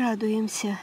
радуемся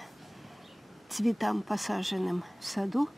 цветам, посаженным в саду,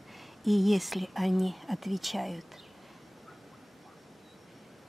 и если они отвечают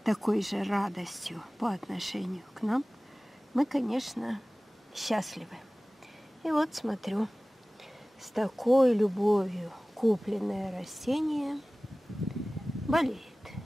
такой же радостью по отношению к нам, мы, конечно, счастливы. И вот смотрю, с такой любовью купленное растение болеет.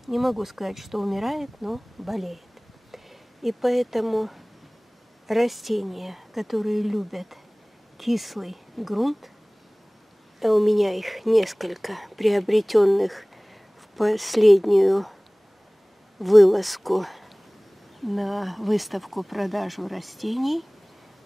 Не могу сказать, что умирает, но болеет. И поэтому растения, которые любят кислый грунт, а у меня их несколько приобретенных в последнюю вылазку на выставку продажу растений.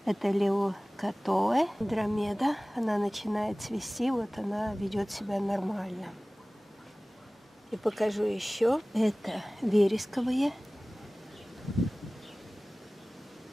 Это леокатоэ, драмеда. Она начинает цвести, вот она ведет себя нормально. И покажу еще. Это вересковые.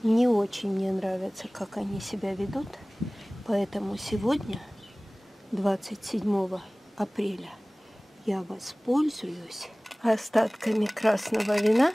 Не очень мне нравится, как они себя ведут. Поэтому сегодня, 27 апреля, я воспользуюсь остатками красного вина,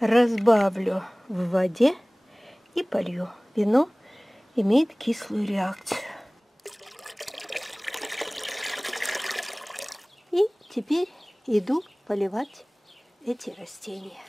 разбавлю в воде и полью. Вино имеет кислую реакцию. И теперь иду поливать эти растения.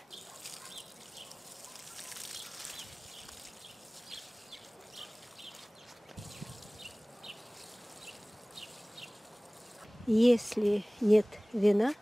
Если нет вина,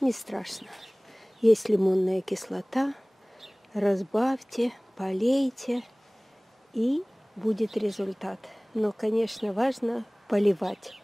не страшно. Есть лимонная кислота, разбавьте, полейте, и будет результат. Но, конечно, важно поливать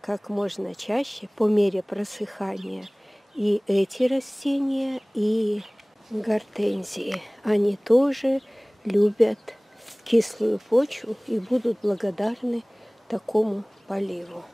как можно чаще по мере просыхания и эти растения, и гортензии. Они тоже любят кислую почву и будут благодарны такому поливу.